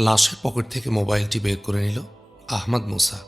লাশের পকেট থেকে মোবাইলটি বের করে নিল আহমাদ মুসা।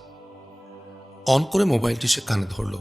অন করে মোবাইলটি সে কানে ধরল।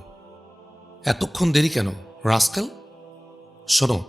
এতক্ষণ দেরি কেন, রাস্কাল? শোনো,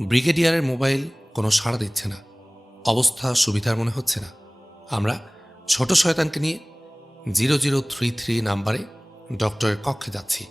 ব্রিগেডিয়ারের মোবাইল কোনো সাড়া দিচ্ছে না। অবস্থা সুবিধার মনে হচ্ছে না। আমরা ছোট শয়তানকে নিয়ে জিরো জিরো থ্রি থ্রি নাম্বারে ডক্টরের কক্ষে যাচ্ছি।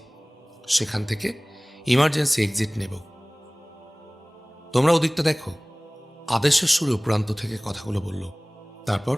সেখান থেকে ইমার্জেন্সি এক্সিট নেব। তোমরা ওদিকটা দেখো। আদেশের সুরে প্রান্ত থেকে কথাগুলো বলল। তারপর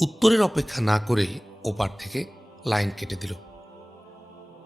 উত্তরের অপেক্ষা না করেই ওপার থেকে লাইন কেটে দিল।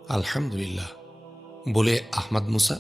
আলহামদুলিল্লাহ, বলে আহমাদ মুসা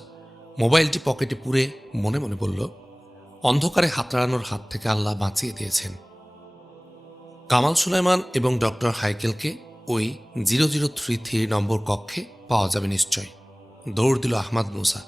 মোবাইলটি পকেটে পুরে মনে মনে বলল, অন্ধকারে হাতড়ানোর হাত থেকে আল্লাহ বাঁচিয়ে দিয়েছেন। কামাল সুলাইমান এবং ডক্টর হাইকেলকে ওই zero zero three three number কক্ষে পাওয়া যাবে নিশ্চয়, দৌড় দিল আহমাদ মুসা।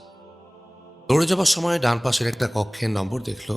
দৌড়ে যাবার সময় ডান পাশের একটা কক্ষের নম্বর দেখল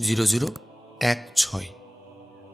জিরো জিরো এক ছয়।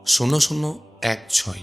শূন্য শূন্য এক ছয়।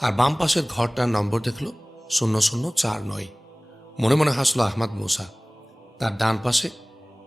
আর বাম পাশের ঘরটার নম্বর দেখল শূন্য শূন্য চার নয়। মনে মনে হাসলো আহমাদ মুসা। তার ডান পাশে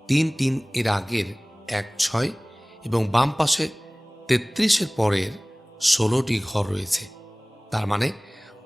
তিন তিন এর আগের এক ছয় এবং বাম পাশে তেত্রিশের পরের ষোলোটি ঘর রয়েছে। তার মানে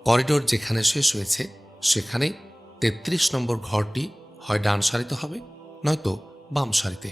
করিডোর যেখানে শেষ হয়েছে, সেখানে তেত্রিশ নম্বর ঘরটি হয় ডান সারিতে হবে, নয়তো বাম সারিতে।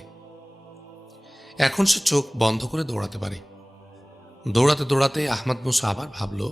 এখন সে চোখ বন্ধ করে দৌড়াতে পারে। দৌড়াতে দৌড়াতে আহমদ মুসা আবার ভাবল,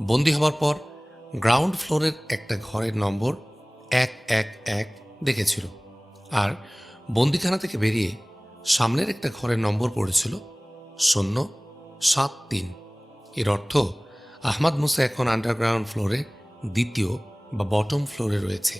বন্দি হবার পর গ্রাউন্ড ফ্লোরের একটা ঘরের নম্বর এক এক এক দেখেছিল আর বন্দিখানা থেকে বেরিয়ে সামনের একটা ঘরের নম্বর পড়েছিল শূন্য সাত তিন। এর অর্থ আহমদ মুসা এখন আন্ডারগ্রাউন্ড ফ্লোরে দ্বিতীয় বা বটম ফ্লোরে রয়েছে।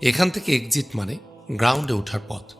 এখান থেকে এক্সিট মানে গ্রাউন্ডে ওঠার পথ।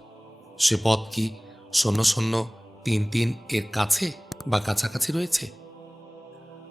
সে পথ কি শূন্য শূন্য তিন তিন এর কাছে? বা কাছাকাছি রয়েছে।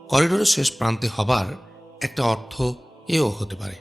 করিডোরের শেষ প্রান্তে হবার একটা অর্থ এও হতে পারে।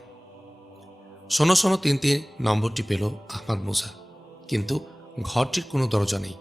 শূন্য শূন্য তিন তিন নম্বরটি পেল আহমাদ মুসা। কিন্তু ঘরটির কোনো দরজা নেই।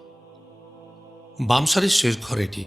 বামসারির শেষ ঘর এটি।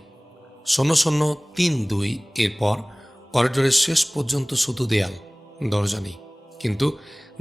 শূন্য শূন্য তিন দুই এরপর করিডোরের শেষ পর্যন্ত শুধু দেয়াল, দরজা নেই। কিন্তু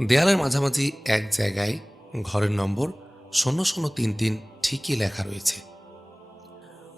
দেয়ালের মাঝামাঝি এক জায়গায় ঘরের নম্বর শূন্য শূন্য তিন তিন ঠিকই লেখা রয়েছে।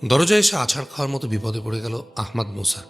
দরজায় এসে আছাড় খাওয়ার মতো বিপদে পড়ে গেল আহমাদ মুসা।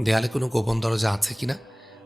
দেয়ালে কোনো গোপন দরজা আছে কিনা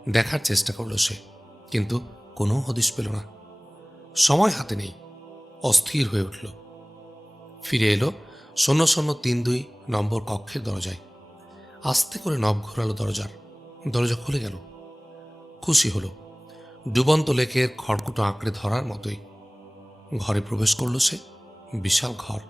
দেখার চেষ্টা করল সে, কিন্তু কোনো হদিশ পেল না। সময় হাতে নেই, অস্থির হয়ে উঠল। ফিরে এলো শূন্য শূন্য তিন দুই নম্বর কক্ষের দরজায়। আস্তে করে নব ঘোরালো দরজার, দরজা খুলে গেল। খুশি হলো, ডুবন্ত লেকের খড়কুটো আঁকড়ে ধরার মতোই। ঘরে প্রবেশ করল সে, বিশাল ঘর।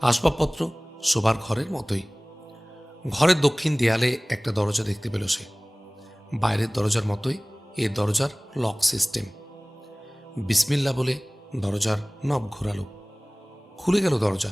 আসবাবপত্র শোবার ঘরের মতোই। ঘরের দক্ষিণ দেয়ালে একটা দরজা দেখতে পেল সে। বাইরের দরজার মতোই এ দরজার লক সিস্টেম। বিসমিল্লা বলে দরজার নব ঘোরালো। খুলে গেল দরজা।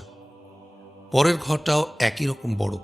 পরের ঘরটাও একই রকম বড়।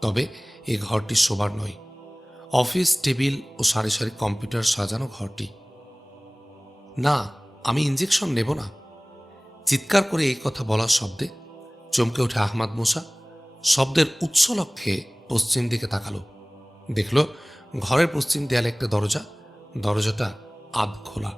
তবে এ ঘরটি শোবার নয়। অফিস, টেবিল ও সারি সারি কম্পিউটার সাজানো ঘরটি। না, আমি ইঞ্জেকশন নেব না। চিৎকার করে এই কথা বলার শব্দে চমকে ওঠে আহমাদ মুসা শব্দের উৎস লক্ষ্যে পশ্চিম দিকে তাকালো। দেখল, ঘরের পশ্চিম দেয়ালে একটা দরজা। দরজাটা আধ খোলা।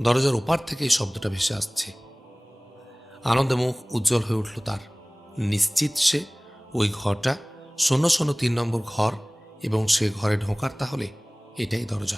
দরজার ওপার থেকে এই শব্দটা ভেসে আসছে। আনন্দে মুখ উজ্জ্বল হয়ে উঠল তার। নিশ্চিত সে ওই ঘরটা শূন্য শূন্য তিন নম্বর ঘর এবং সে ঘরে ঢোকার তাহলে এটাই দরজা।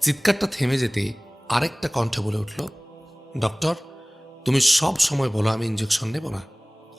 চিৎকারটা থেমে যেতে আরেকটা কণ্ঠে বলে উঠল, ডক্টর তুমি সব সময় বলো, আমি ইঞ্জেকশন নেব না।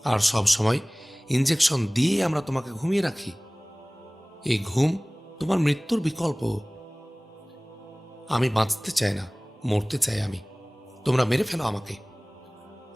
আর সব সময় ইঞ্জেকশন দিয়ে আমরা তোমাকে ঘুমিয়ে রাখি। এই ঘুম তোমার মৃত্যুর বিকল্প। আমি বাঁচতে চাই না, মরতে চাই আমি। তোমরা মেরে ফেলো আমাকে।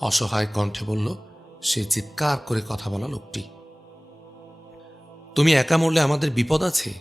অসহায় কণ্ঠে বলল, সে চিৎকার করে কথা বলা লোকটি। তুমি একা মরলে আমাদের বিপদ আছে।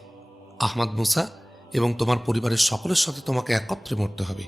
আহমাদ মুসা এবং তোমার পরিবারের সকলের সাথে তোমাকে একত্রে মরতে হবে।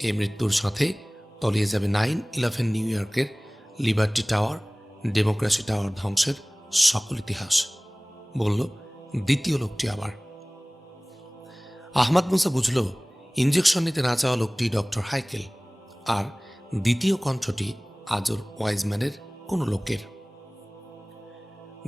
এই মৃত্যুর সাথে তলিয়ে যাবে নাইন ইলেভেন নিউ ইয়র্কের লিবার্টি টাওয়ার, ডেমোক্রেসি টাওয়ার ধ্বংসের সকল ইতিহাস। বলল দ্বিতীয় লোকটি আবার। আহমাদ মুসা বুঝল ইঞ্জেকশন নিতে না চাওয়া লোকটি ডক্টর হাইকেল আর দ্বিতীয় কণ্ঠটি আজর ওয়াইজম্যানের কোনো লোকের।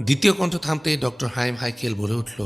দ্বিতীয় কণ্ঠ থামতে ডক্টর হাইম হাইকেল বলে উঠল,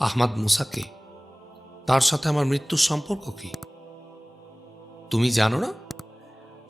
আহমাদ মুসাকে তার সাথে আমার মৃত্যুর সম্পর্ক কি? তুমি জানো না?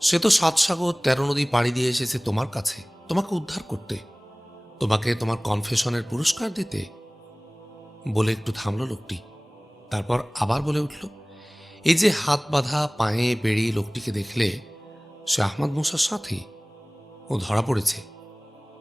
সে তো সাত সাগর তেরো নদী পাড়ি দিয়ে এসেছে তোমার কাছে, তোমাকে উদ্ধার করতে। তোমাকে তোমার কনফেশনের পুরস্কার দিতে। বলে একটু থামল লোকটি। তারপর আবার বলে উঠল, এই যে হাত বাঁধা, পায়ে বেরিয়ে লোকটিকে দেখলে, সে আহমাদ মুসার সাথেই ও ধরা পড়েছে।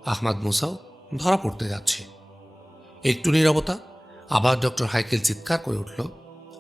আহমাদ মুসাও ধরা পড়তে যাচ্ছে। একটু নীরবতা, আবার ডক্টর হাইকেল চিৎকার করে উঠল,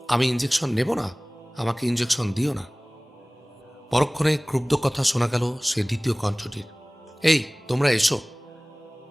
আমি ইঞ্জেকশন নেব না, আমাকে ইঞ্জেকশন দিও না। পরক্ষণে ক্রুব্ধ কথা শোনা গেল সে দ্বিতীয় কণ্ঠটির। এই, তোমরা এসো।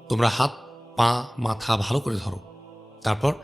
তোমরা হাত, পা, মাথা ভালো করে ধরো। তারপর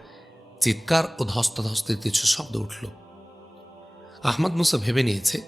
চিৎকার ও ধস্তাধস্তের কিছু শব্দ উঠল। আহমদ মুসা ভেবে নিয়েছে,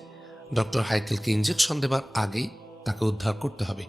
ডক্টর হাইকেলকে ইঞ্জেকশন দেবার আগেই তাকে উদ্ধার করতে হবে।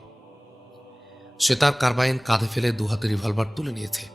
সে তার কার্বাইন কাঁধে ফেলে দুহাতে রিভলভার তুলে নিয়েছে।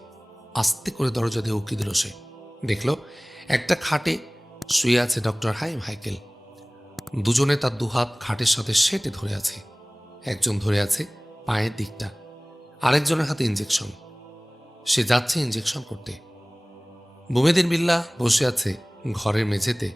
আস্তে করে দরজা দিয়ে উকি দিল সে। দেখল, একটা খাটে শুয়ে আছে ডক্টর হাইম হাইকেল। দুজনে তার দুহাত খাটের সাথে সেটে ধরে আছে। একজন ধরে আছে পায়ের দিকটা, আরেকজনের হাতে ইঞ্জেকশন সে যাচ্ছে ইঞ্জেকশন করতে। বুমেদিন বিল্লা বসে আছে ঘরের মেঝেতে।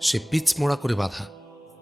সে পিচ মোড়া করে বাঁধা,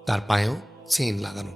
তার পায়েও চেইন লাগানো।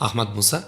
আহমাদ মুসা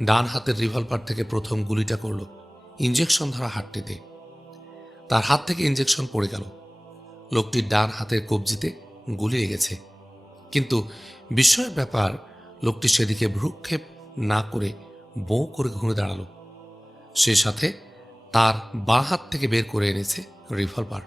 ডান হাতের রিভলভার থেকে প্রথম গুলিটা করল ইঞ্জেকশন ধরা হাতটিতে তার হাত থেকে ইঞ্জেকশন পড়ে গেল। লোকটির ডান হাতের কবজিতে গুলি লেগেছে কিন্তু বিস্ময়ের ব্যাপার, লোকটি সেদিকে ভ্রুক্ষেপ না করে বউ করে ঘুরে দাঁড়াল। সে সাথে তার বাঁ হাত থেকে বের করে এনেছে রিভলভার।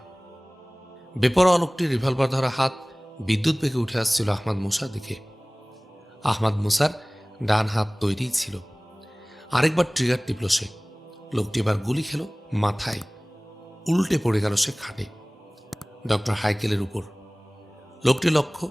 বেপরোয়া লোকটির রিভলভার ধরা হাত বিদ্যুৎ বেগে উঠে আসছিল আহমাদ মুসার দিকে। আহমাদ মুসার ডান হাত তৈরি ছিল। আরেকবার ট্রিগার টিপল সে। লোকটি এবার গুলি খেল মাথায়। উল্টে পড়ে গেল সে খাটে। ডক্টর হাইকেলের উপর। লোকটি লক্ষ্য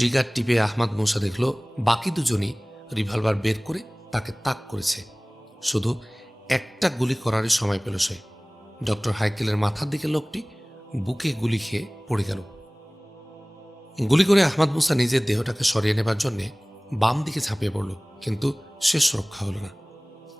ট্রিগার টিপে আহমাদ মুসা দেখল বাকি দুজনই রিভলভার বের করে তাকে তাক করেছে। শুধু একটা গুলি করারই সময় পেল সে। ডক্টর হাইকেলের মাথার দিকে লোকটি বুকে গুলি খেয়ে পড়ে গেল। গুলি করে আহমাদ মুসা নিজের দেহটাকে সরিয়ে নেবার জন্যে বাম দিকে ঝাঁপিয়ে পড়ল, কিন্তু শেষ রক্ষা হলো না।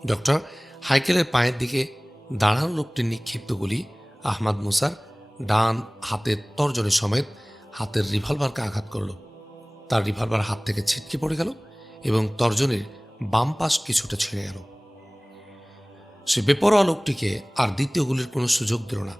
ডক্টর হাইকেলের পায়ের দিকে দাঁড়ানো লোকটির নিক্ষিপ্ত গুলি আহমাদ মুসার ডান হাতের তর্জনী সমেত হাতের রিভলভারকে আঘাত করল। তার রিভলভার হাত থেকে ছিটকে পড়ে গেল এবং তর্জনের বাম পাশ কিছুটা ছিঁড়ে গেল। সে বেপরোয়া লোকটিকে আর দ্বিতীয় গুলির কোনো সুযোগ দিল না।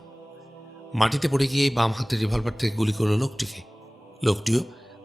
মাটিতে পড়ে গিয়ে বাম হাতের রিভলভার থেকে গুলি করল লোকটিকে। লোকটিও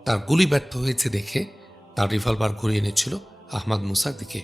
তার গুলি ব্যর্থ হয়েছে দেখে তার রিভলভার ঘুরিয়ে নিচ্ছিল আহমাদ মুসার দিকে।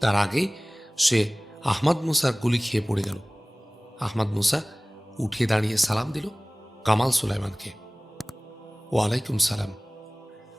তার আগে সে আহমাদ মুসার গুলি খেয়ে পড়ে গেল। আহমাদ মুসা উঠে দাঁড়িয়ে সালাম দিল কামাল সুলাইমানকে। ওয়ালাইকুম সালাম।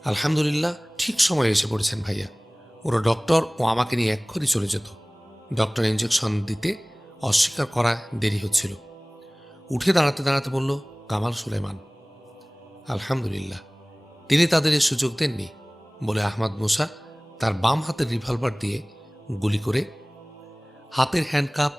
আলহামদুলিল্লাহ, ঠিক সময়ে এসে পড়েছেন ভাইয়া। ওরা ডক্টর ও আমাকে নিয়ে এক্ষুনি চলে যেত। ডক্টর ইঞ্জেকশন দিতে অস্বীকার করা দেরি হচ্ছিল। উঠে দাঁড়াতে দাঁড়াতে বলল, কামাল সুলেমান। আলহামদুলিল্লাহ, তিনি তাদের এই সুযোগ দেননি বলে আহমাদ মুসা তার বাম হাতের রিভলভার দিয়ে গুলি করে হাতের হ্যান্ডকাপ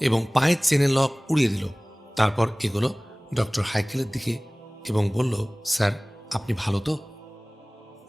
এবং পায়ের চেনের লক উড়িয়ে দিল। তারপর এগুলো ডক্টর হাইকেলের দিকে এবং বলল, স্যার, আপনি ভালো তো?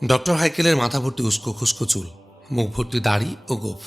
ডক্টর হাইকেলের মাথা ভর্তি উস্কো খুস্কো চুল, মুখ ভর্তি দাড়ি ও গোফ।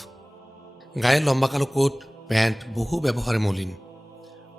গায়ের লম্বা কালো কোট, প্যান্ট বহু ব্যবহারে মলিন।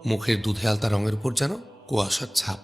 মুখের দুধে আলতা রঙের উপর যেন কুয়াশার ছাপ,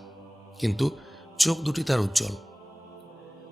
কিন্তু চোখ দুটি তার উজ্জ্বল।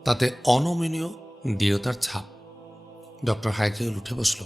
তাতে অনমনীয় দৃঢ়তার ছাপ। ডক্টর হাইকেল উঠে বসল।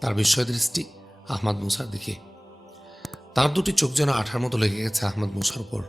তার বিস্ময় দৃষ্টি আহমাদ মুসার দিকে। তার দুটি চোখ যেন আঠার মতো লেগে গেছে আহমদ মুসার উপর।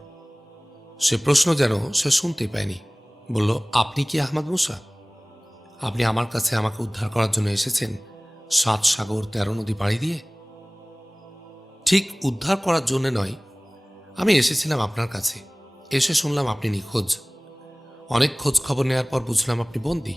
সে প্রশ্ন যেন সে শুনতেই পায়নি। বলল, আপনি কি আহমদ মুসা? আপনি আমার কাছে আমাকে উদ্ধার করার জন্য এসেছেন সাত সাগর তেরো নদী পাড়ি দিয়ে? ঠিক উদ্ধার করার জন্য নয়, আমি এসেছিলাম আপনার কাছে। এসে শুনলাম আপনি নিখোঁজ। অনেক খোঁজ খবর নেওয়ার পর বুঝলাম আপনি বন্দি।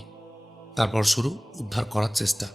তারপর শুরু, উদ্ধার করার চেষ্টা।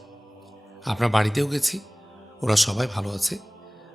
আপনার বাড়িতেও গেছি, ওরা সবাই ভালো আছে।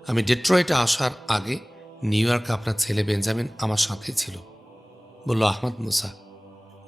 আমি ডেট্রয়েটে আসার আগে নিউ ইয়র্কে আপনার ছেলে বেঞ্জামিন আমার সাথে ছিল। বলল, আহমদ মুসা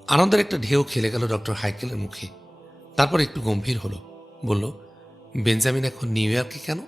আনন্দের একটা ঢেউ খেলে গেল ডক্টর হাইকেলের মুখে। তারপর একটু গম্ভীর হলো। বলল, বেঞ্জামিন এখন নিউ ইয়র্কে কেন?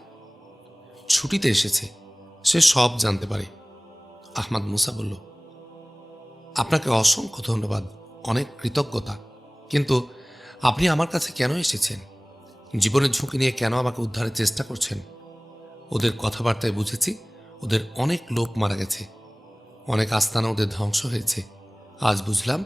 ছুটিতে এসেছে। সে সব জানতে পারে। আহমদ মুসা বলল, আপনাকে অসংখ্য ধন্যবাদ। অনেক কৃতজ্ঞতা। কিন্তু আপনি আমার কাছে কেন এসেছেন? জীবনের ঝুঁকি নিয়ে কেন আমাকে উদ্ধারের চেষ্টা করছেন? ওদের কথাবার্তায় বুঝেছি ওদের অনেক লোক মারা গেছে। অনেক আস্তানা ওদের ধ্বংস হয়েছে। আজ বুঝলাম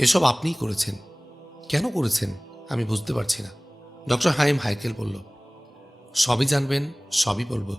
এসব আপনিই করেছেন। কেন করেছেন? আমি বুঝতে পারছি না। ডক্টর হাইম হাইকেল বলল, সবই জানবেন, সবই বলব।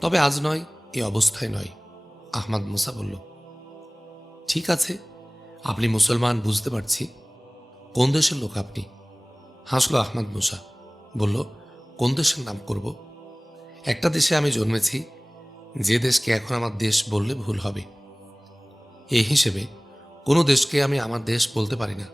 তবে আজ নয়, এ অবস্থায় নয়, আহমাদ মুসা বলল। ঠিক আছে, আপনি মুসলমান, বুঝতে পারছি। কোন দেশের লোক আপনি? হাসলো আহমদ মুসা, বলল, কোন দেশের নাম করব? একটা দেশে আমি জন্মেছি, যে দেশকে এখন আমার দেশ বললে ভুল হবে। এই হিসেবে কোনো দেশকে আমি আমার দেশ বলতে পারি না।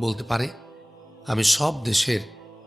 বলতে পারে, আমি সব দেশের,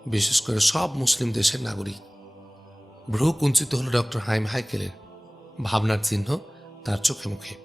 বিশেষ করে সব মুসলিম দেশের নাগরিক। ভ্রু কুঞ্চিত হল ডক্টর হাইম হাইকেলের ভাবনার চিহ্ন তার চোখে মুখে।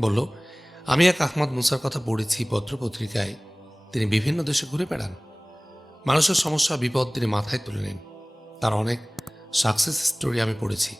বলল, আমি এক আহমদ মুসার কথা পড়েছি পত্রপত্রিকায়। তিনি বিভিন্ন দেশে ঘুরে বেড়ান। মানুষের সমস্যা, বিপদ তিনি মাথায় তুলে নেন। তার অনেক সাকসেস স্টোরি আমি পড়েছি।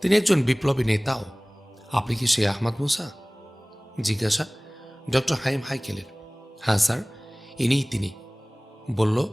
তিনি একজন বিপ্লবী নেতাও। আপনি কি সেই আহমদ মুসা? জিজ্ঞাসা ডক্টর হাইম হাইকেলের। হ্যাঁ স্যার। ইনিই তিনি। বলল,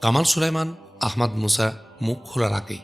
কামাল সুলাইমান, আহমদ মুসা, মুখ খোলার আগেই।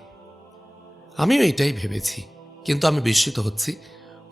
আমিও এটাই ভেবেছি, কিন্তু আমি বিস্মিত হচ্ছি।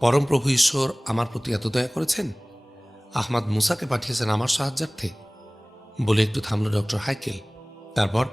পরম প্রভু ঈশ্বর আমার প্রতি এত দয়া করেছেন? আহমদ মুসাকে পাঠিয়েছেন আমার সাহায্যার্থে? বলে একটু থামল ডক্টর হাইকেল। তারপর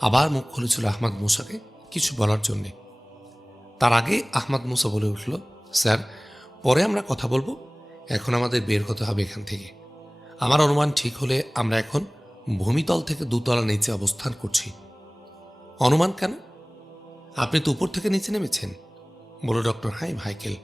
আবার মুখ খুলেছিল আহমদ মুসাকে কিছু বলার জন্যে। তার আগে আহমদ মুসা বলে উঠল, স্যার, পরে আমরা কথা বলব। এখন আমাদের বের হতে হবে এখান থেকে। আমার অনুমান ঠিক হলে আমরা এখন ভূমিতল থেকে দুতলা নিচে অবস্থান করছি। অনুমান কেন? আপনি তো উপর থেকে নিচে নেমেছেন, বলল ডক্টর হাইম হাইকেল।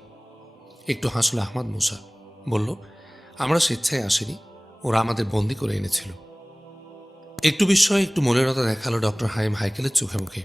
একটু হাসল আহমদ মুসা, বলল, আমরা স্বেচ্ছায় আসিনি, ওরা আমাদের বন্দি করে এনেছিল। একটু বিস্ময় একটু মলিনতা দেখাল ডক্টর হাইম হাইকেলের চোখে মুখে।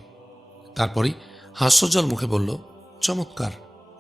তারপরই হাস্যজ্জ্বল মুখে বলল, চমৎকার,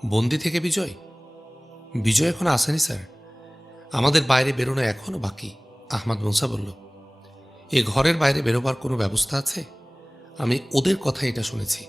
বন্দি থেকে বিজয়। বিজয় এখন আসেনি, স্যার। আমাদের বাইরে বেরোনো এখনও বাকি, আহমদ মুসা বলল। এ ঘরের বাইরে বেরোবার কোনো ব্যবস্থা আছে? আমি ওদের কথা এটা শুনেছি।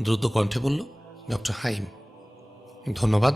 দ্রুত কণ্ঠে বলল, ডক্টর হাইম, ধন্যবাদ।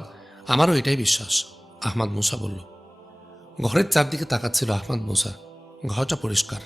আমারও এটাই বিশ্বাস, আহমদ মুসা বলল। ঘরের চারদিকে তাকাচ্ছিল আহমদ মুসা। ঘরটা পরিষ্কার।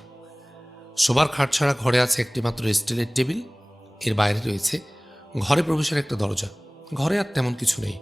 শোবার খাট ছাড়া ঘরে আছে একটি মাত্র স্টিলের টেবিল। এর বাইরে রয়েছে ঘরে প্রবেশের একটা দরজা। ঘরে আর তেমন কিছু নেই।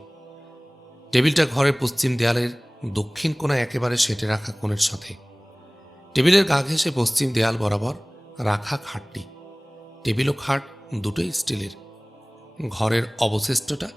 টেবিলটা ঘরের পশ্চিম দেয়ালের দক্ষিণ কোণায় একেবারে সেটে রাখা কোণের সাথে। টেবিলের গা ঘেঁষে পশ্চিম দেয়াল বরাবর রাখা খাটটি। টেবিল ও খাট দুটোই স্টিলের। ঘরের অবশিষ্টটা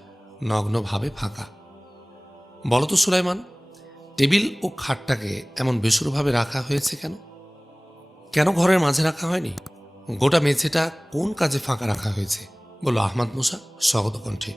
নগ্নভাবে ফাঁকা। বলতো সুলাইমান, টেবিল ও খাটটাকে এমন বেসুরভাবে রাখা হয়েছে কেন? কেন ঘরের মাঝে রাখা হয়নি? গোটা মেঝেটা কোন কাজে ফাঁকা রাখা হয়েছে? বলল আহমদ মুসা স্বগত কণ্ঠে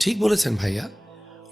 ঠিক বলেছেন ভাইয়া।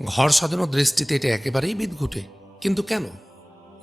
ঘর সাজানোর দৃষ্টিতে এটা একেবারেই বিদঘুটে। কিন্তু কেন?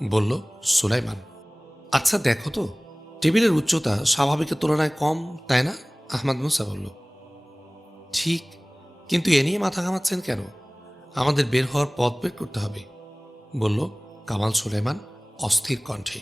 বলল সুলাইমান। আচ্ছা দেখো তো, টেবিলের উচ্চতা স্বাভাবিকের তুলনায় কম, তাই না? আহমদ মুসা বলল। ঠিক, কিন্তু এ নিয়ে মাথা ঘামাচ্ছেন কেন? আমাদের বের হওয়ার পথ বের করতে হবে, বলল কামাল সুলেমান অস্থির কণ্ঠে।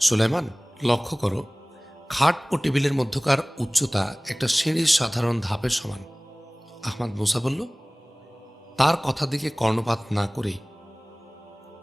সুলেমান লক্ষ্য করো, খাট ও টেবিলের মধ্যকার উচ্চতা একটা সিঁড়ির সাধারণ ধাপের সমান। আহমদ মুসা বলল তার কথা দিকে কর্ণপাত না করেই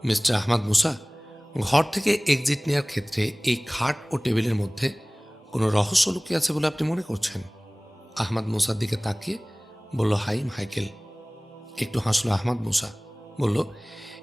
মিস্টার আহমদ মুসা ঘর থেকে এক্সিট নেওয়ার ক্ষেত্রে এই খাট ও টেবিলের মধ্যে কোনো রহস্য লুকিয়ে আছে বলে আপনি মনে করছেন? আহমদ মুসার দিকে তাকিয়ে বলল হাইম হাইকেল একটু হাসলো আহমদ মুসা, বলল,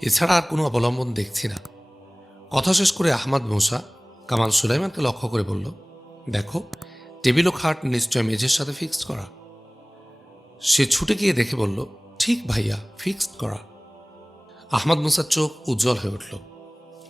এছাড়া আর কোনো অবলম্বন দেখছি না। কথা শেষ করে আহমদ মুসা কামাল সুলাইমানকে লক্ষ্য করে বলল, দেখো, টেবিল ও খাট নিশ্চয় মেঝের সাথে ফিক্সড করা। সে ছুটে গিয়ে দেখে বলল ঠিক ভাইয়া ফিক্সড করা। আহমদ মুসার চোখ উজ্জ্বল হয়ে উঠল।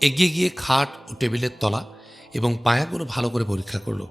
এগিয়ে গিয়ে খাট ও টেবিলের তলা এবং পায়াগুলো ভালো করে পরীক্ষা করল।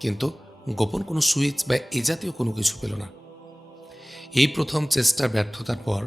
কিন্তু গোপন কোনো সুইচ বা এ জাতীয় কোনো কিছু পেল না। এই প্রথম চেষ্টার ব্যর্থতার পর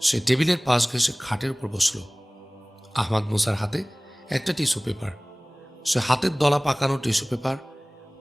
সে টেবিলের পাশ ঘেসে খাটের উপর বসল। আহমদ মুসার হাতে একটা টিস্যু পেপার। সে হাতের দলা পাকানো টিস্যু পেপার,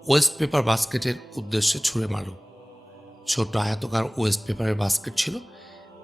ওয়েস্ট পেপার বাস্কেটের উদ্দেশ্যে ছুঁড়ে মারল। ছোট্ট আয়তকার ওয়েস্ট পেপারের বাস্কেট ছিল,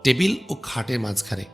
টেবিল ও খাটের মাঝখানে।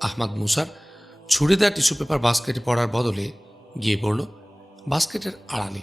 আহমদ মুসার ছুড়ে দেওয়া টিস্যু পেপার বাস্কেটে পড়ার বদলে গিয়ে পড়ল বাস্কেটের আড়ালে।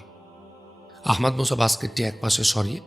আহমদ মুসা বাস্কেটটি একপাশে সরিয়ে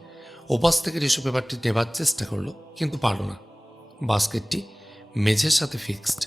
ওপাশ থেকে টিস্যু পেপারটি নেবার চেষ্টা করল, কিন্তু পারল না। বাস্কেটটি মেঝের সাথে ফিক্সড।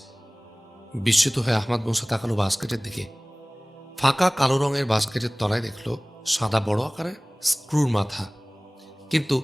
বিস্মিত হয়ে আহমদ মুসা তাকালো বাস্কেটের দিকে। ফাঁকা কালো রঙের বাস্কেটের তলায় দেখল সাদা বড় আকারের স্ক্রুর মাথা। কিন্তু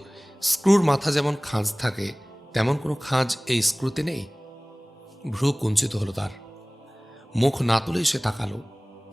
স্ক্রুর মাথা যেমন খাঁজ থাকে, তেমন কোনো খাঁজ এই স্ক্রুতে নেই। ভ্রু কুঞ্চিত হলো তার। মুখ না তুলেই সে তাকালো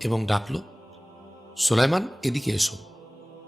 এবং ডাকল, সুলাইমান, এদিকে এসো।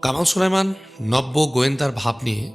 কামাল সুলাইমান নব্য গোয়েন্দার ভাব নিয়ে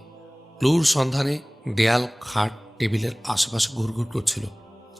ক্লুর সন্ধানে দেয়াল, খাট, টেবিলের আশেপাশে ঘুরঘুর করছিল।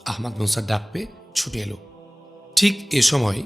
আহমাদ মুসার ডাক পেয়ে ছুটে এলো। ঠিক এ সময়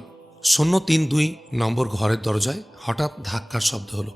শূন্য তিন দুই নম্বর ঘরের দরজায় হঠাৎ ধাক্কার শব্দ হলো।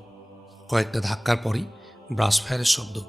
কয়েকটা ধাক্কার পরই ব্রাশ ফায়ারের শব্দ।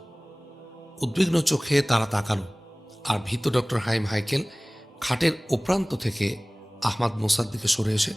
উদ্বিগ্ন চোখে তারা তাকালো, আর ভীত ডক্টর হাইম হাইকেল খাটের ওপ্রান্ত থেকে আহমাদ মুসার দিকে সরে এসে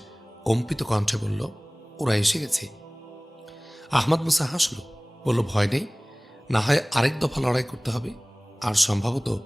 কম্পিত কণ্ঠে বলল, ওরা এসে গেছে। আহমাদ মুসা হাসল, বলল, ভয় নেই, না হয় আরেক দফা লড়াই করতে হবে, আর সম্ভবত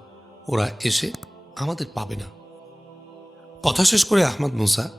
ওরা এসে আমাদের পাবে না। কথা শেষ করে আহমাদ মুসা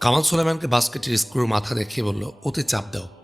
কামাল সুলাইমানকে বাস্কেটের স্ক্রুর মাথা দেখিয়ে বলল, ওতে চাপ দাও।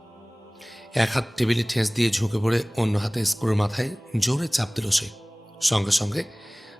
এক হাত টেবিলে ঠেস দিয়ে ঝুঁকে পড়ে অন্য হাতে স্ক্রুর মাথায় জোরে চাপ দিল সে। সঙ্গে সঙ্গে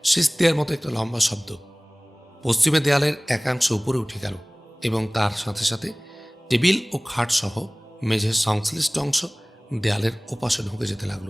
শীষ দেওয়ার মতো একটা লম্বা শব্দ পশ্চিমে দেয়ালের একাংশ উপরে উঠে গেল এবং তার সাথে সাথে টেবিল ও খাট সহ মেঝের সংশ্লিষ্ট অংশ দেয়ালের ওপাশে ঢুকে যেতে লাগল।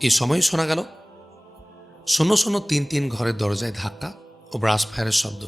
এ সময় শোনা গেল শূন্য শূন্য তিন তিন ঘরের দরজায় ধাক্কা ও ব্রাশ ফায়ারের শব্দ।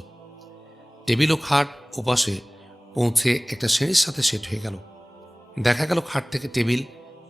টেবিল ও খাট ওপাশে পৌঁছে একটা সিঁড়ির সাথে সেট হয়ে গেল। দেখা গেল খাট থেকে টেবিল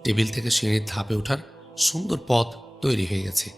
টেবিল থেকে সিঁড়ির ধাপে ওঠার সুন্দর পথ তৈরি হয়ে গেছে।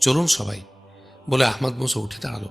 চলুন সবাই, বলে আহমদ মুসা উঠে দাঁড়াল।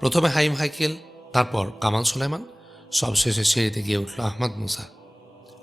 প্রথমে হাইম হাইকেল, তারপর কামাল সুলাইমান, সবশেষে সিঁড়িতে গিয়ে উঠল আহমদ মুসা।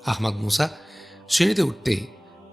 আহমদ মুসা সিঁড়িতে উঠতে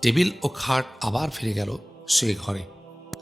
টেবিল ও খাট আবার ফিরে গেল সেই ঘরে।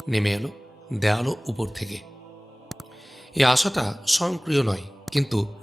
নেমে এলো দেয়ালো উপর থেকে। এই আশাটা স্বয়ংক্রিয় নয়, কিন্তু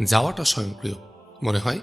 যাওয়াটা স্বয়ংক্রিয়, মনে হয়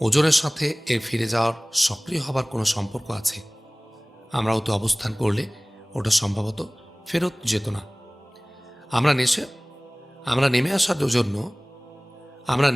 ওজনের সাথে এর ফিরে যাওয়ার সক্রিয় হবার কোনো সম্পর্ক আছে? আমরাও তো অবস্থান করলে ওটা সম্ভবত ফেরত যেত না। আমরা নেশে, আমরা নেমে আসার জন্য, আমরা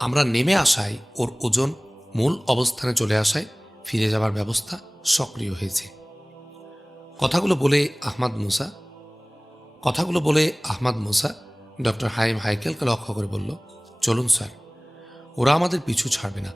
আমরা নেমে আসায় ওর ওজন মূল অবস্থানে চলে আসায় ফিরে যাবার ব্যবস্থা সক্রিয় হয়েছে। কথাগুলো বলে আহমাদ মুসা, কথাগুলো বলে আহমাদ মুসা ডক্টর হাইম হাইকেলকে লক্ষ্য করে বলল, চলুন স্যার। ওরা আমাদের পিছু ছাড়বে না।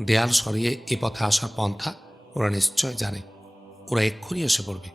দেয়াল সরিয়ে এ পথে আসার পন্থা ওরা নিশ্চয় জানে। ওরা এক্ষুনি এসে পড়বে।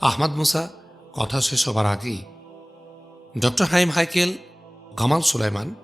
আহমাদ মুসা, কথা শেষ হবার আগেই doctor Haim Haikel Kamal Sulaiman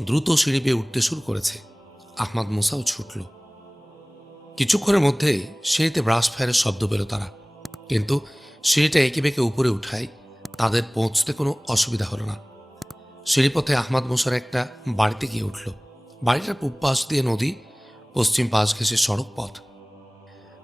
দ্রুত সিঁড়ি বেয়ে উঠতে শুরু করেছে। আহমাদ মুসাও ছুটল। কিছুক্ষণের মধ্যে সিঁড়িতে ব্রাশ ফায়ারের শব্দ পেল তারা। কিন্তু সিঁড়িটা এঁকে বেঁকে উপরে উঠায় তাদের পৌঁছতে কোনো অসুবিধা হলো না। সিঁড়িপথে আহমাদ মুসার একটা বাড়িতে গিয়ে উঠল। বাড়িটার পূব পাশ দিয়ে নদী, পশ্চিম পাশ ঘেঁষে সড়ক পথ।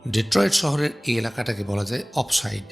ডেট্রয়েড শহরের এই এলাকাটাকে বলা যায় অফসাইড।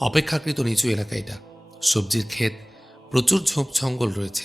অপেক্ষাকৃত নিচু এলাকা এটা। সবজির ক্ষেত, প্রচুর ঝোপ জঙ্গল রয়েছে।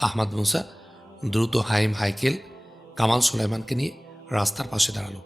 আহমাদ মুসা দ্রুত হাইম হাইকেল, কামাল সুলাইমানকে নিয়ে রাস্তার পাশে দাঁড়াল।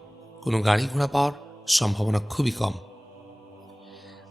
কোনো গাড়ি ঘোড়া পাওয়ার সম্ভাবনা খুবই কম।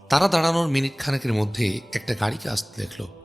তারা দাঁড়ানোর মিনিট খানেকের মধ্যে একটা গাড়িকে আসতে দেখল।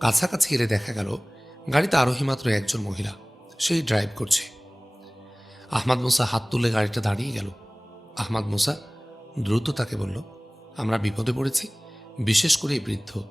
কাছাকাছি এলে দেখা গেল, গাড়িতে আরোহী মাত্র একজন মহিলা। সেই ড্রাইভ করছে। আহমাদ মুসা হাত তুলে গাড়িটা দাঁড়িয়ে গেল। আহমাদ মুসা দ্রুত তাকে বলল, আমরা বিপদে পড়েছি, বিশেষ করে বৃদ্ধ।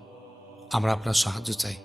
আমরা আপনার সাহায্য চাই।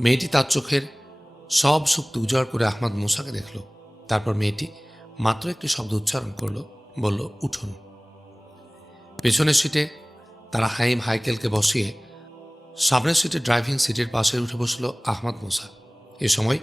মেয়েটি তার চোখের সব শক্তি উজাড় করে আহমাদ মুসাকে দেখল। তারপর মেয়েটি মাত্র একটি শব্দ উচ্চারণ করল, বলল, উঠুন। পেছনের সিটে তারা হাইম হাইকেলকে বসিয়ে সামনের সিটে ড্রাইভিং সিটের পাশে উঠে বসল আহমদ মুসা। এ সময়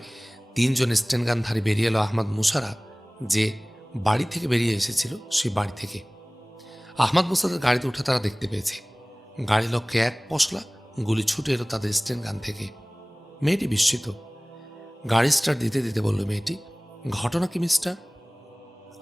তিনজন স্ট্যান্ডগানধারী বেরিয়ে এলো আহমদ মুসারা, যে বাড়ি থেকে বেরিয়ে এসেছিল সেই বাড়ি থেকে। আহমদ মুসাদের গাড়িতে উঠে তারা দেখতে পেয়েছে। গাড়ি লক্ষ্যে এক পশলা গুলি ছুটে এলো তাদের গান থেকে। মেয়েটি বিস্মিত। গাড়ি স্টার্ট দিতে দিতে বলল, মেয়েটি, ঘটনা কি মিস্টার?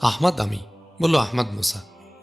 আহমাদ আমি বলল, আহমাদ মুসা,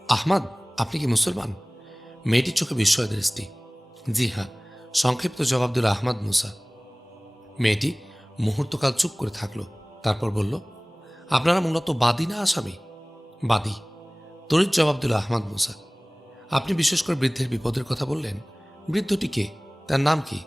আহমাদ, আপনি কি মুসলমান? মেয়েটির চোখে বিস্ময় দৃষ্টি। জি হ্যাঁ সংক্ষিপ্ত জবাব দিল আহমাদ মুসা। মেয়েটি মুহূর্তকাল চুপ করে থাকল, তারপর বলল, আপনারা মূলত বাদী না আসামি? বাদী। তড়িৎ জবাব দিল আহমাদ মুসা। আপনি বিশেষ করে বৃদ্ধের বিপদের কথা বললেন। বৃদ্ধটি কে? তার নাম কি?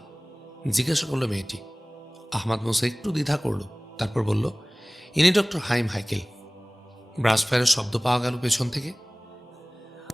জিজ্ঞাসা করল মেয়েটি। আহমাদ মুসা একটু দ্বিধা করল, তারপর বলল, ইনি ডক্টর হাইম হাইকেল। ব্রাশ ফায়ারের শব্দ পাওয়া গেল পেছন থেকে?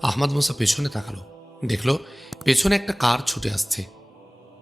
আহমাদ মুসা পেছনে তাকালো, দেখল পেছনে একটা কার ছুটে আসছে।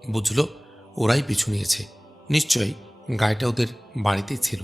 বুঝলো, ওরাই পিছু নিয়েছে। নিশ্চয়ই গাড়িটা ওদের বাড়িতেই ছিল।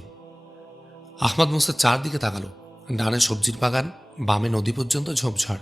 আহমাদ মুসা চারদিকে তাকালো। ডানে সবজির বাগান, বামে নদী পর্যন্ত ঝোপঝাড়।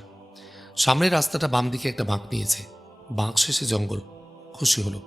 সামনের রাস্তাটা বাম দিকে একটা বাঁক নিয়েছে। বাঁক শেষে জঙ্গল। খুশি হলো।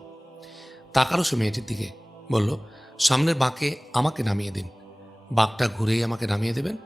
তাকারও সে মেয়েটির দিকে। বলল, সামনের বাঁকে আমাকে নামিয়ে দিন। বাঁকটা ঘুরেই আমাকে নামিয়ে দেবেন,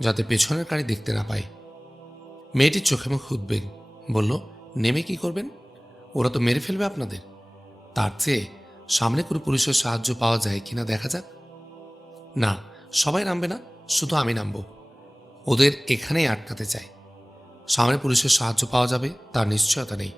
যাতে পেছনের গাড়ি দেখতে না পায়। মেয়েটির চোখে মুখ উদ্বেগ। বলল, নেমে কি করবেন? ওরা তো মেরে ফেলবে আপনাদের। তার চেয়ে সামনে কোনো পুলিশের সাহায্য পাওয়া যায় কিনা দেখা যাক। না, সবাই নামবে না, শুধু আমি নামব। ওদের এখানেই আটকাতে চাই। সামনে পুলিশের সাহায্য পাওয়া যাবে, তার নিশ্চয়তা নেই,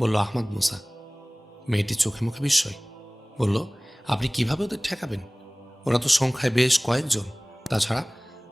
বলল আহমদ মুসা। মেয়েটি চোখে মুখে বিস্ময়, বলল, আপনি কীভাবে ওদের ঠেকাবেন? ওরা তো সংখ্যায় বেশ কয়েকজন, তাছাড়া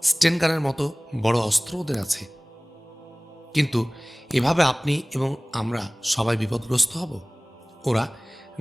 স্টেন গানের মতো বড় অস্ত্র ওদের আছে। কিন্তু এভাবে আপনি এবং আমরা সবাই বিপদগ্রস্ত হব। ওরা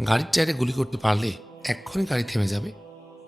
গাড়ির টায়ারে গুলি করতে পারলে এক্ষণে গাড়ি থেমে যাবে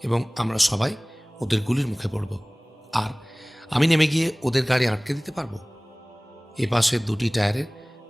এবং আমরা সবাই ওদের গুলির মুখে পড়ব। আর আমি নেমে গিয়ে ওদের গাড়ি আটকে দিতে পারব? এ পাশে দুটি টায়ারের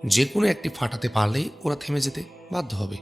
যে কোনো একটি ফাটাতে পারলেই ওরা থেমে যেতে বাধ্য হবে।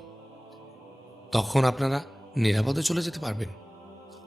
তখন আপনারা নিরাপদে চলে যেতে পারবেন,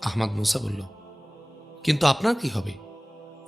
আহমাদ মুসা বলল। কিন্তু আপনার কি হবে?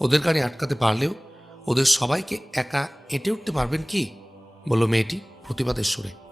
ওদের গাড়ি আটকাতে পারলেও ওদের সবাইকে একা এঁটে উঠতে পারবেন কি? বলল, মেয়েটি প্রতিবাদের সুরে।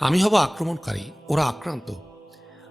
আমি হব আক্রমণকারী, ওরা আক্রান্ত।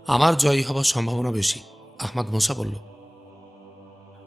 আমার জয়ী হবার সম্ভাবনা বেশি, আহমাদ মুসা বলল।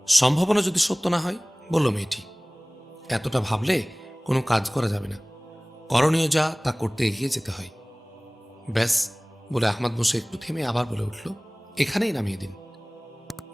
সম্ভাবনা যদি সত্য না হয়, বলল মেয়েটি, এতটা ভাবলে কোনো কাজ করা যাবে না। করণীয় যা, তা করতে এগিয়ে যেতে হয়। ব্যাস, বলে আহমদ মুসা একটু থেমে আবার বলে উঠল, এখানেই নামিয়ে দিন।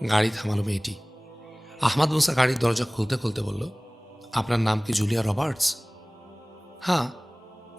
গাড়ি থামালো মেয়েটি। আহমদ মুসা গাড়ির দরজা খুলতে খুলতে বলল, আপনার নাম কি জুলিয়া রবার্টস? হ্যাঁ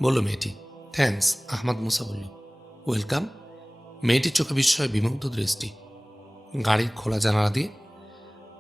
বলল মেয়েটি। থ্যাঙ্কস আহমদ মুসা বলল। ওয়েলকাম মেয়েটির চোখে বিস্ময়, বিমুগ্ধ দৃষ্টি। গাড়ির খোলা জানালা দিয়ে।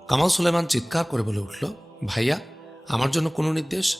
কামাল সুলেমান চিৎকার করে বলে উঠল, ভাইয়া, আমার জন্য কোনো নির্দেশ?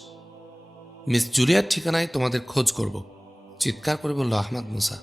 মিস জুলিয়ার ঠিকানায় তোমাদের খোঁজ করব। চিৎকার করে বলল আহমদ মুসা।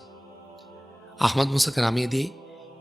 আহমদ মুসাকে নামিয়ে দিয়ে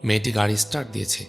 মেয়েটি গাড়ি স্টার্ট দিয়েছে।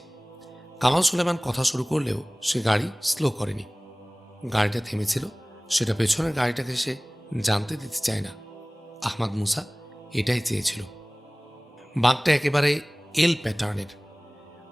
কামাল সুলেমান কথা শুরু করলেও সে গাড়ি স্লো করেনি। গাড়িটা থেমেছিল। সেটা পেছনের গাড়িটাকে সে জানতে দিতে চায় না। আহমদ মুসা এটাই চেয়েছিল। বাঁকটা একেবারে এল প্যাটার্নের।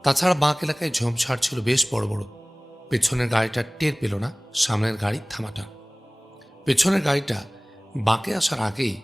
তাছাড়া বাঁক এলাকায় ঝোমঝাড় ছিল বেশ বড় বড়। পেছনের গাড়িটা টের পেল না, সামনের গাড়ির থামাটা। পেছনের গাড়িটা বাঁকে আসার আগেই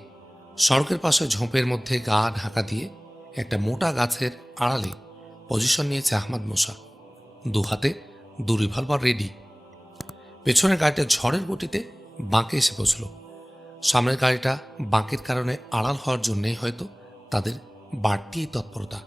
সড়কের পাশে ঝোঁপের মধ্যে গা ঢাকা দিয়ে একটা মোটা গাছের আড়ালে পজিশন নিয়েছে আহমদ মুসা। দু হাতে, দু রিভলভার রেডি। পেছনের গাড়িটা ঝড়ের গতিতে বাঁকে এসে পৌঁছল। সামনের গাড়িটা বাঁকের কারণে আড়াল হওয়ার জন্যেই হয়তো তাদের বাড়তি তৎপরতা।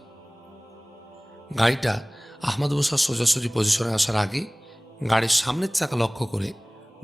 গাড়িটা আহমদ মুসার সোজাসুজি পজিশনে আসার আগে গাড়ির সামনের চাকা লক্ষ্য করে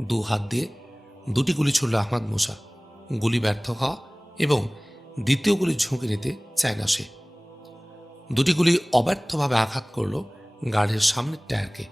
দু হাত দিয়ে দুটি গুলি ছুড়ল আহমদ মুসা গুলি ব্যর্থ হওয়া এবং দ্বিতীয় গুলি ঝুঁকি নিতে চায় না সে। দুটি গুলি অব্যর্থভাবে আঘাত করল গাড়ির সামনের টায়ারকে।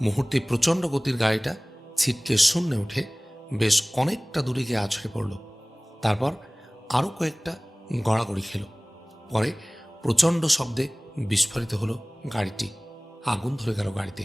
মুহূর্তে প্রচণ্ড গতির গাড়িটা ছিটকে শূন্যে উঠে বেশ অনেকটা দূরে গিয়ে আছড়ে পড়ল। তারপর আরও কয়েকটা গড়াগড়ি খেল। পরে প্রচণ্ড শব্দে বিস্ফোরিত হলো গাড়িটি। আগুন ধরে গেল গাড়িতে।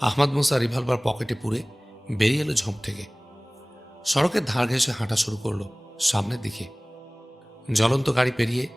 আহমদ মুসা রিভলভার পকেটে পুরে বেরিয়ে এলো ঝোঁপ থেকে। সড়কের ধার ঘেঁষে হাঁটা শুরু করল সামনের দিকে। জ্বলন্ত গাড়ি পেরিয়ে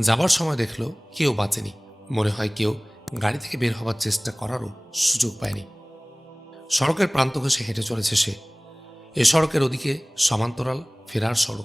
যাবার সময় দেখল কেউ বাঁচেনি। মনে হয় কেউ গাড়ি থেকে বের হবার চেষ্টা করারও সুযোগ পায়নি। সড়কের প্রান্ত ঘেঁষে হেঁটে চলেছে সে। এ সড়কের ওদিকে সমান্তরাল ফেরার সড়ক।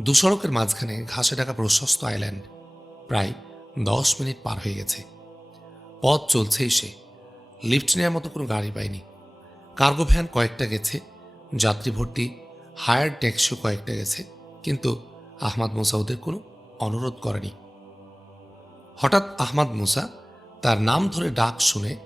দু সড়কের মাঝখানে ঘাসে ঢাকা প্রশস্ত আইল্যান্ড। প্রায় দশ মিনিট পার হয়ে গেছে। পথ চলছেই সে। লিফট নেওয়ার মতো কোনো গাড়ি পায়নি। কার্গো ভ্যান কয়েকটা গেছে। যাত্রী ভর্তি, হায়ার ট্যাক্সিও কয়েকটা গেছে। কিন্তু আহমাদ মুসা ওদের কোনো অনুরোধ করেনি। হঠাৎ আহমাদ মুসা তার নাম ধরে ডাক শুনে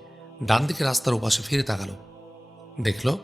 ডান দিকে রাস্তার ওপাশে ফিরে তাকালো। দেখল,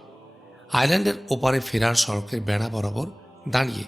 আইল্যান্ডের ওপারে ফেরার সড়কের বেড়া বরাবর দাঁড়িয়ে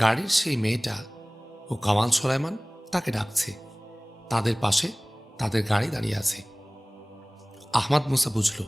গাড়ির সেই মেয়েটা ও কামাল সোলাইমান তাকে ডাকছে। তাদের পাশে তাদের গাড়ি দাঁড়িয়ে আছে। আহমাদ মুসা বুঝল,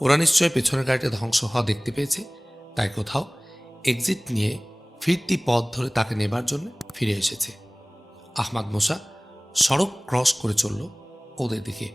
ওরা নিশ্চয় পেছনের গাড়িটা ধ্বংস হওয়া দেখতে পেয়েছে, তাই কোথাও এক্সিট নিয়ে ফিরতি পথ ধরে তাকে নেবার জন্য ফিরে এসেছে। আহমাদ মুসা সড়ক ক্রস করে চলল ওদের দিকে।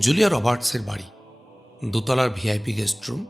জুলিয়া রবার্টসের বাড়ি। দোতলার VIP guest room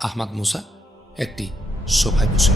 Ahmad Musa একটি সোফায় বসে।